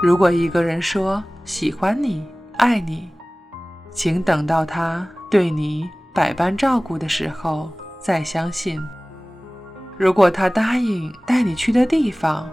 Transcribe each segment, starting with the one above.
如果一个人说喜欢你、爱你，请等到他对你百般照顾的时候再相信；如果他答应带你去的地方，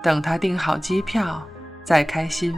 等他订好机票再开心；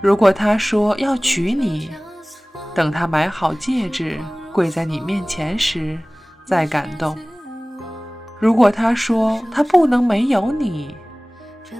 如果他说要娶你，等他买好戒指跪在你面前时再感动；如果他说他不能没有你，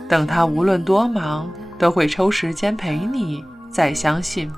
等他无论多忙都会抽时间陪你，再相信。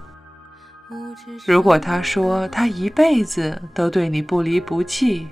如果他说他一辈子都对你不离不弃，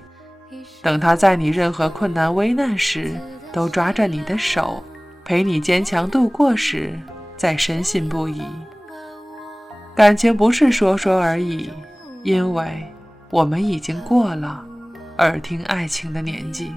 等他在你任何困难危难时都抓着你的手，陪你坚强度过时，再深信不疑。感情不是说说而已，因为我们已经过了耳听爱情的年纪。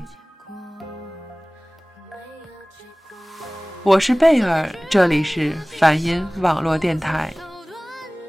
我是贝尔，这里是梵音网络电台。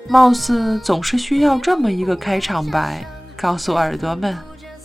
貌似总是需要这么一个开场白，告诉耳朵们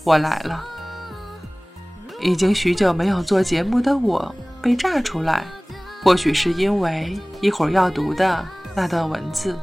我来了。已经许久没有做节目的我被炸出来，或许是因为一会儿要读的那段文字。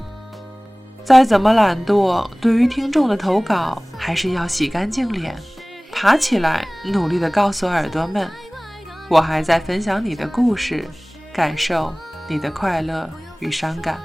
再怎么懒惰，对于听众的投稿，还是要洗干净脸，爬起来，努力的告诉耳朵们。我还在分享你的故事，感受你的快乐与伤感。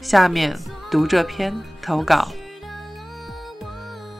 下面读这篇投稿。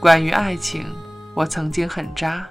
关于爱情，我曾经很渣。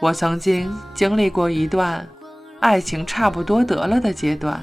我曾经经历过一段爱情差不多得了的阶段。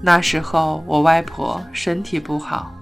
那时候我外婆身体不好，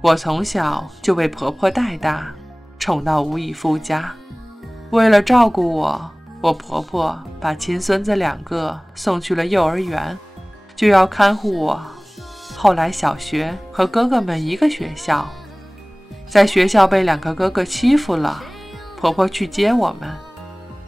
我从小就被婆婆带大，宠到无以复加。为了照顾我，我婆婆把亲孙子两个送去了幼儿园，就要看护我。后来小学和哥哥们一个学校，在学校被两个哥哥欺负了，婆婆去接我们，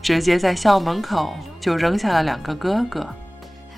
直接在校门口就扔下了两个哥哥，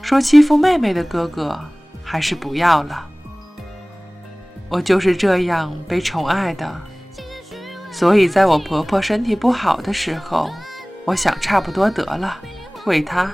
说欺负妹妹的哥哥还是不要了。我就是这样被宠爱的。所以，在我婆婆身体不好的时候，我想差不多得了，为她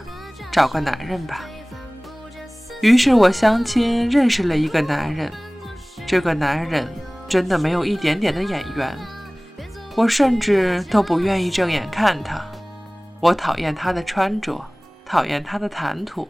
找个男人吧。于是我相亲认识了一个男人，这个男人真的没有一点点的眼缘，我甚至都不愿意正眼看他。我讨厌他的穿着，讨厌他的谈吐，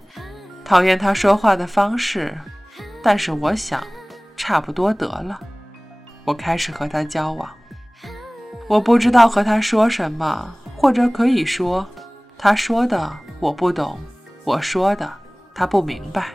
讨厌他说话的方式。但是我想，差不多得了，我开始和他交往。我不知道和他说什么，或者可以说，他说的我不懂，我说的他不明白。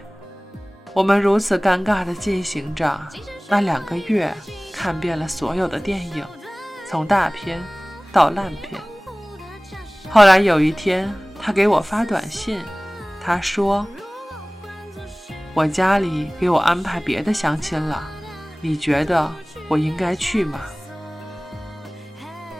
我们如此尴尬地进行着，那两个月看遍了所有的电影，从大片到烂片。后来有一天，他给我发短信，他说：“我家里给我安排别的相亲了，你觉得我应该去吗？”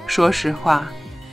说实话，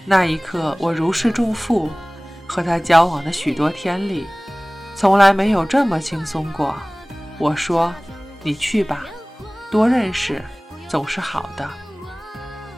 那一刻我如释重负。和他交往的许多天里，从来没有这么轻松过。我说：“你去吧，多认识总是好的。”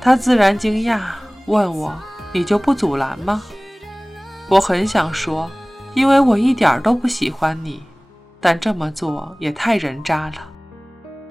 他自然惊讶，问我：“你就不阻拦吗？”我很想说：“因为我一点都不喜欢你。”但这么做也太人渣了。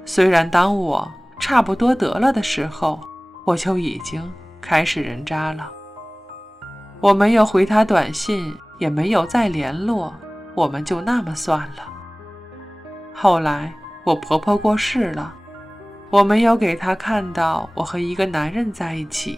虽然当我差不多得了的时候，我就已经。开始人渣了，我没有回他短信，也没有再联络，我们就那么算了。后来我婆婆过世了，我没有给她看到我和一个男人在一起。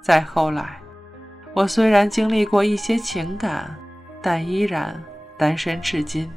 再后来，我虽然经历过一些情感，但依然单身至今。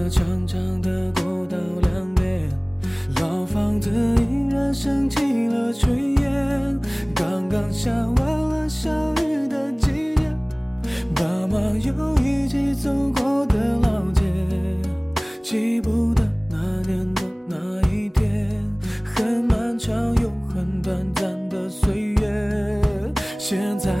现在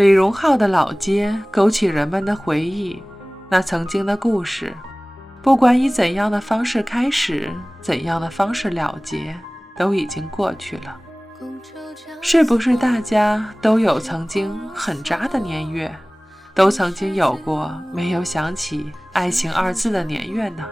李荣浩的老街勾起人们的回忆，那曾经的故事，不管以怎样的方式开始，怎样的方式了结，都已经过去了。是不是大家都有曾经很渣的年月，都曾经有过没有想起爱情二字的年月呢？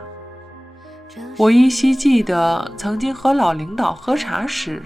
我依稀记得曾经和老领导喝茶时，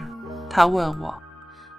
他问我：“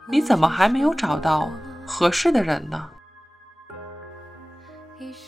你怎么还没有找到合适的人呢？”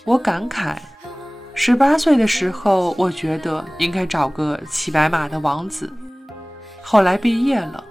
我感慨：十八岁的时候，我觉得应该找个骑白马的王子。后来毕业了。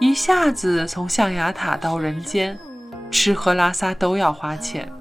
一下子从象牙塔到人间，吃喝拉撒都要花钱，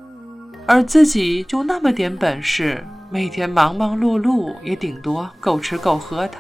而自己就那么点本事，每天忙忙碌碌也顶多够吃够喝的，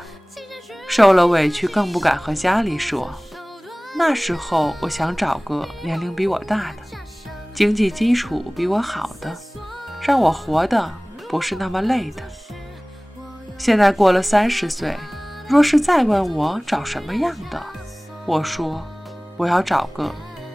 受了委屈更不敢和家里说。那时候我想找个年龄比我大的，经济基础比我好的，让我活的不是那么累的。现在过了三十岁，若是再问我找什么样的？我说：“我要找个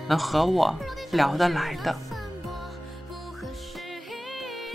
能和我聊得来的。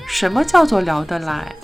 什么叫做聊得来？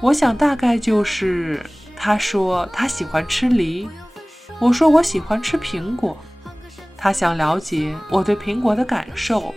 我想大概就是他说他喜欢吃梨，我说我喜欢吃苹果。他想了解我对苹果的感受，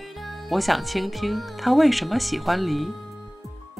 我想倾听他为什么喜欢梨。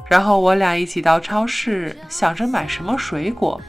然后我俩一起到超市，想着买什么水果。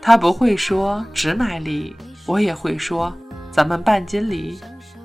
他不会说只买梨。”我也会说，咱们半斤梨，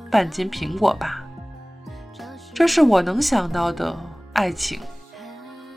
半斤苹果吧。这是我能想到的爱情，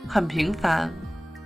很平凡，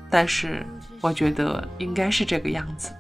但是我觉得应该是这个样子。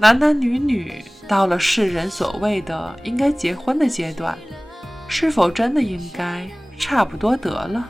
男男女女到了世人所谓的应该结婚的阶段，是否真的应该差不多得了？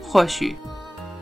或许，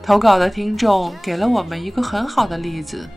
投稿的听众给了我们一个很好的例子，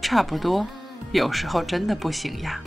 差不多。有时候真的不行呀！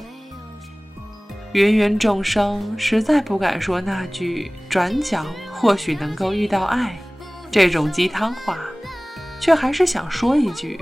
芸芸众生实在不敢说那句“转角或许能够遇到爱”这种鸡汤话，却还是想说一句：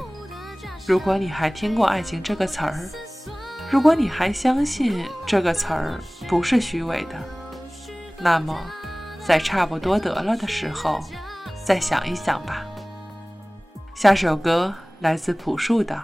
如果你还听过“爱情”这个词儿，如果你还相信这个词儿不是虚伪的，那么在差不多得了的时候，再想一想吧。下首歌来自朴树的。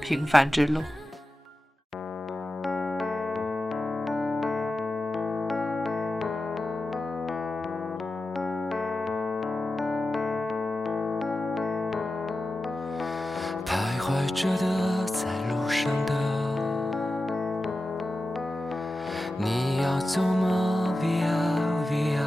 平凡之路。你要走吗？Via Via，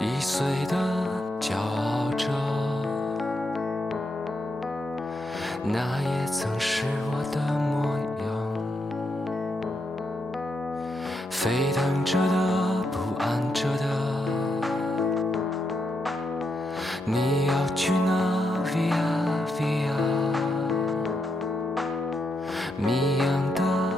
易碎的，骄傲着。那也曾是我的模样，沸腾着的，不安着的，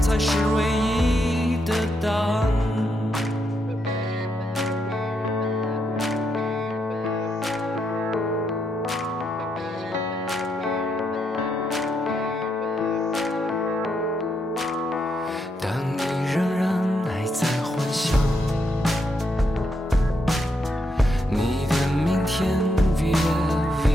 才是唯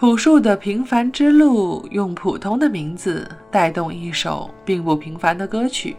朴树的平凡之路，用普通的名字带动一首并不平凡的歌曲，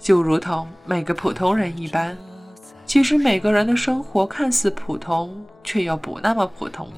就如同每个普通人一般。其实每个人的生活看似普通，却又不那么普通。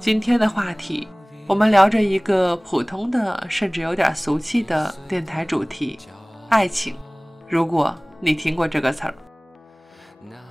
今天的话题，我们聊着一个普通的，甚至有点俗气的电台主题——爱情。如果你听过这个词儿，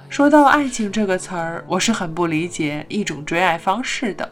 说到爱情这个词儿，我是很不理解一种追爱方式的。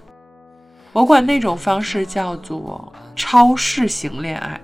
我管那种方式叫做超市型恋爱，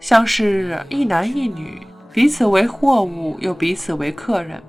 像是一男一女。彼此为货物，又彼此为客人，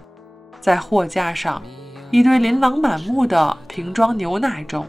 在货架上，一堆琳琅满目的瓶装牛奶中，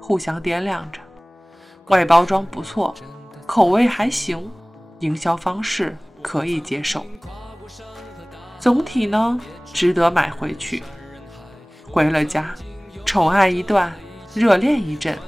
互相掂量着，外包装不错，口味还行，营销方式可以接受，总体呢，值得买回去。回了家，宠爱一段，热恋一阵，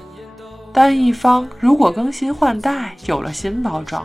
但一方如果更新换代，有了新包装。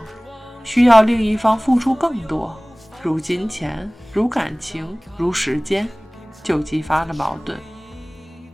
需要另一方付出更多，如金钱、如感情、如时间，就激发了矛盾。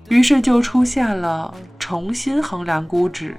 于是就出现了重新衡量估值：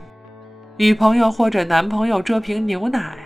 女朋友或者男朋友这瓶牛奶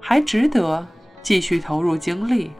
还值得继续投入精力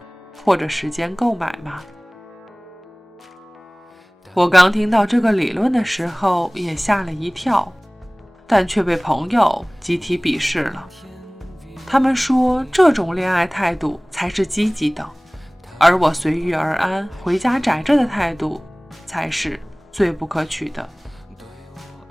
或者时间购买吗？我刚听到这个理论的时候也吓了一跳，但却被朋友集体鄙视了。他们说这种恋爱态度才是积极的，而我随遇而安、回家宅着的态度才是最不可取的。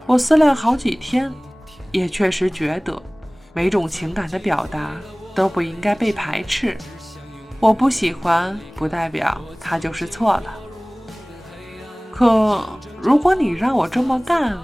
我思量好几天，也确实觉得每种情感的表达都不应该被排斥。我不喜欢，不代表他就是错了。可如果你让我这么干，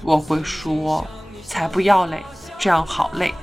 我会说才不要嘞，这样好累。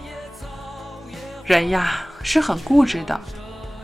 人呀是很固执的，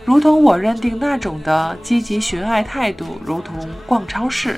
如同我认定那种的积极寻爱态度，如同逛超市；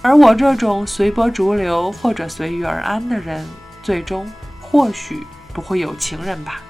而我这种随波逐流或者随遇而安的人，最终或许不会有情人吧。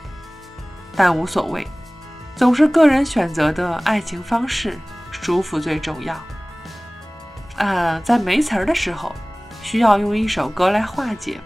但无所谓，总是个人选择的爱情方式，舒服最重要。啊，在没词儿的时候，需要用一首歌来化解。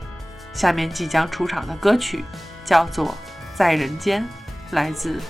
下面即将出场的歌曲叫做。在人间，来自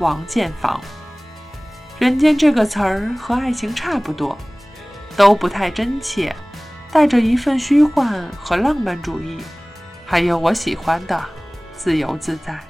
王建房。人间这个词儿和爱情差不多，都不太真切，带着一份虚幻和浪漫主义，还有我喜欢的自由自在。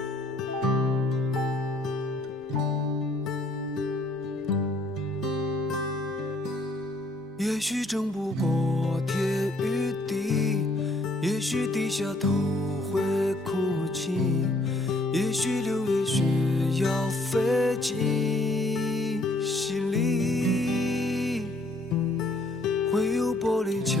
有玻璃墙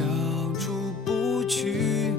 出不去，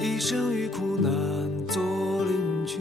一生与苦难做邻居，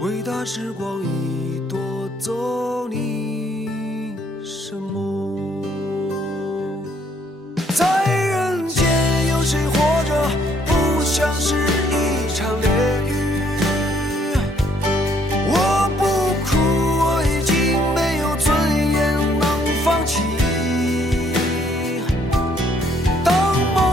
伟大时光已夺走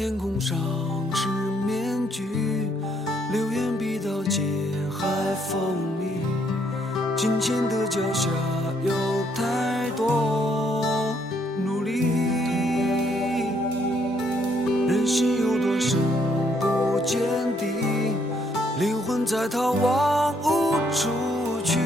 脸孔上是面具，流言比刀尖还锋利，金钱的脚下有太多努力，人心有多深不见底，灵魂在逃亡无处去。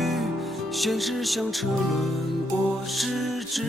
现实像车轮，我是只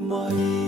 蚂蚁。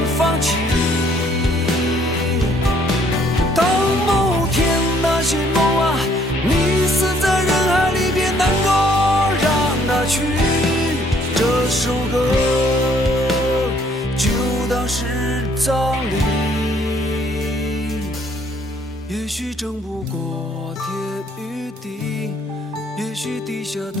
下头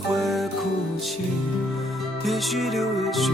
会哭泣，也许六月雪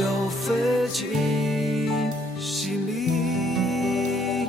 要飞进心里，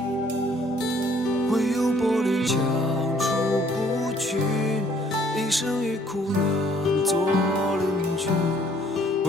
唯有柏林墙出不去，一生与苦难做邻居，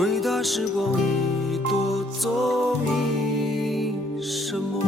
伟大时光已夺走你什么？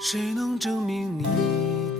谁能证明你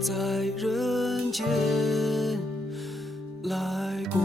在人间来过？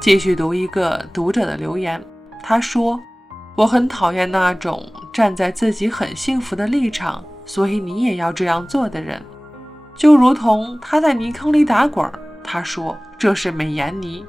继续读一个读者的留言，他说：“我很讨厌那种站在自己很幸福的立场，所以你也要这样做的人。就如同他在泥坑里打滚，他说这是美颜泥，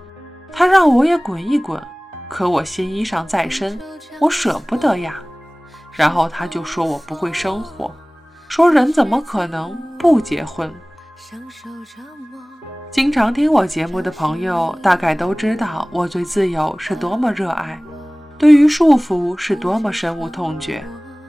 他让我也滚一滚。”可我新衣裳在身，我舍不得呀。然后他就说我不会生活，说人怎么可能不结婚？经常听我节目的朋友大概都知道，我对自由是多么热爱，对于束缚是多么深恶痛绝。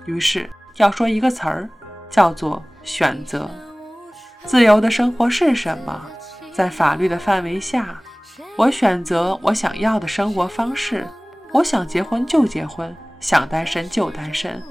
于是要说一个词儿，叫做选择。自由的生活是什么？在法律的范围下。我选择我想要的生活方式，我想结婚就结婚，想单身就单身。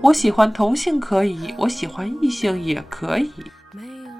我喜欢同性可以，我喜欢异性也可以。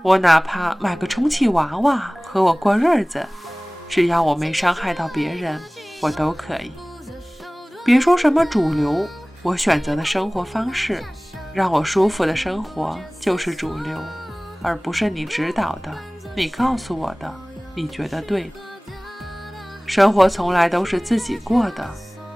我哪怕买个充气娃娃和我过日子，只要我没伤害到别人，我都可以。别说什么主流，我选择的生活方式，让我舒服的生活就是主流，而不是你指导的，你告诉我的，你觉得对的。生活从来都是自己过的，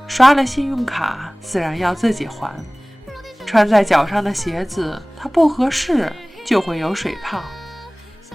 刷了信用卡自然要自己还。穿在脚上的鞋子它不合适就会有水泡。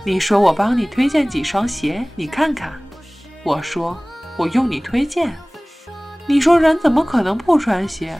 你说我帮你推荐几双鞋，你看看。我说我用你推荐。你说人怎么可能不穿鞋？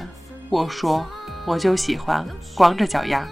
我说我就喜欢光着脚丫。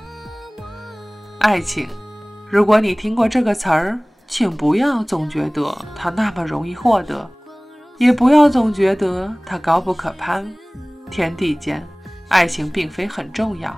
爱情，如果你听过这个词儿，请不要总觉得它那么容易获得。也不要总觉得它高不可攀。天地间，爱情并非很重要，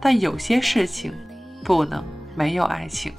但有些事情不能没有爱情。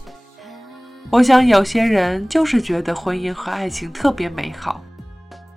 我想有些人就是觉得婚姻和爱情特别美好，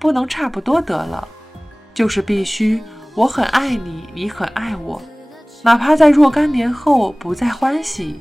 不能差不多得了，就是必须我很爱你，你很爱我，哪怕在若干年后不再欢喜，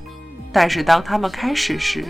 但是当他们开始时，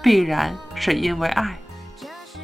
必然是因为爱。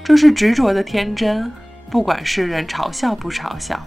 这是执着的天真，不管世人嘲笑不嘲笑。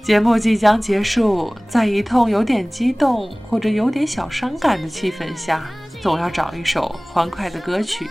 节目即将结束，在一通有点激动或者有点小伤感的气氛下，总要找一首欢快的歌曲。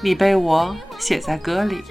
你被我写在歌里，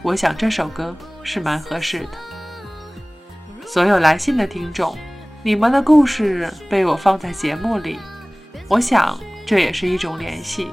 我想这首歌是蛮合适的。所有来信的听众，你们的故事被我放在节目里，我想这也是一种联系。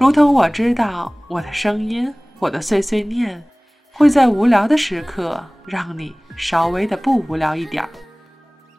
如同我知道我的声音，我的碎碎念，会在无聊的时刻让你稍微的不无聊一点儿，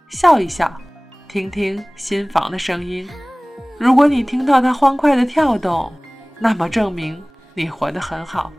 笑一笑，听听心房的声音。如果你听到它欢快的跳动，那么证明你活得很好。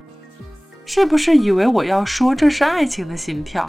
是不是以为我要说这是爱情的心跳？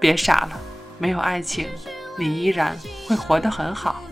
别傻了，没有爱情，你依然会活得很好；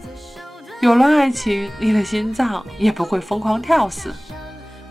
有了爱情，你的心脏也不会疯狂跳死。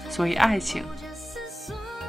所以，爱情，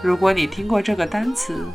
如果你听过这个单词，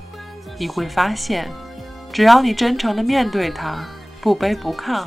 你会发现，只要你真诚地面对它，不卑不亢，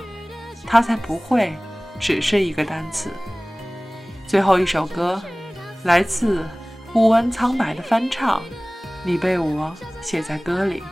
它才不会只是一个单词。最后一首歌，来自乌恩苍白的翻唱，你被我写在歌里。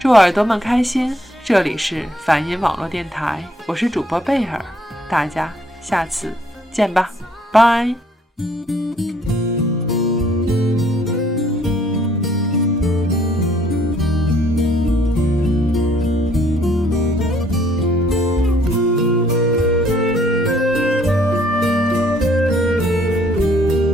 祝耳朵们开心！这里是梵音网络电台，我是主播贝尔，大家下次见吧，拜。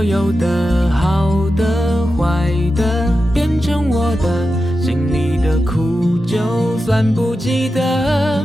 所有的好的、坏的变成我的，心里的苦就算不记得，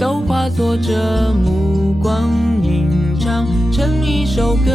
都化作这目光吟唱成一首歌。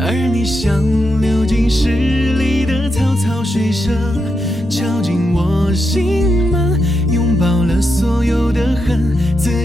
而你像流进诗里的草草水声，敲进我心门，拥抱了所有的恨，滋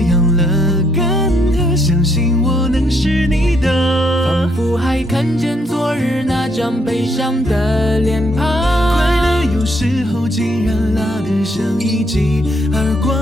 张悲伤的脸庞，快乐有时候竟然拉得像一记耳光。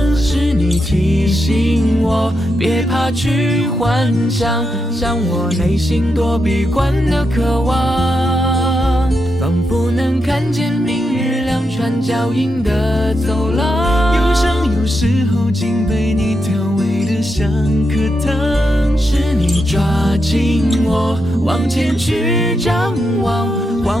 是你提醒我别怕去幻想，像我内心躲闭关的渴望，仿佛能看见明日两串脚印的走廊。忧伤有时候竟被你调味的像颗糖，是你抓紧。我往前去张望，还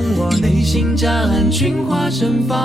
我内心夹岸群花盛放。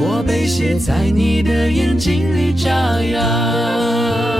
我被写在你的眼睛里眨呀。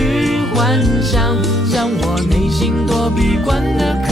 去幻想像我内心躲避惯的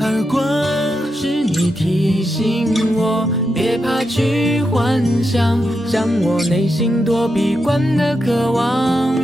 耳光，是你提醒我别怕去幻想，向我内心躲避惯的渴望，